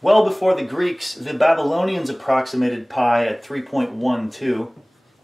Well before the Greeks, the Babylonians approximated pi at 3.12,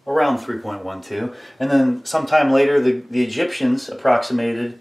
around 3.12, and then sometime later the, the Egyptians approximated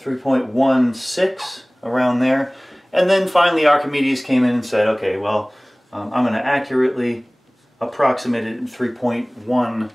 3.16, around there. And then finally Archimedes came in and said, okay, well, um, I'm going to accurately approximate it in 3.14.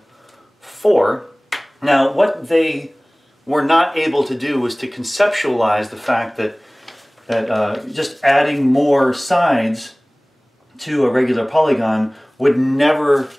Now, what they were not able to do was to conceptualize the fact that, that uh, just adding more sides to a regular polygon would never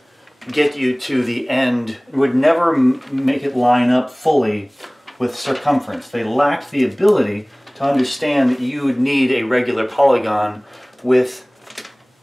get you to the end, would never make it line up fully with circumference. They lacked the ability to understand that you would need a regular polygon with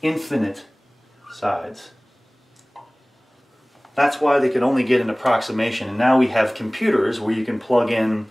infinite sides. That's why they could only get an approximation. And now we have computers where you can plug in,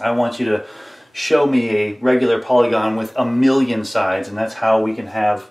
I want you to show me a regular polygon with a million sides, and that's how we can have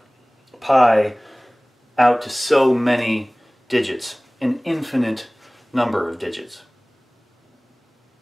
pi out to so many digits, an infinite number of digits.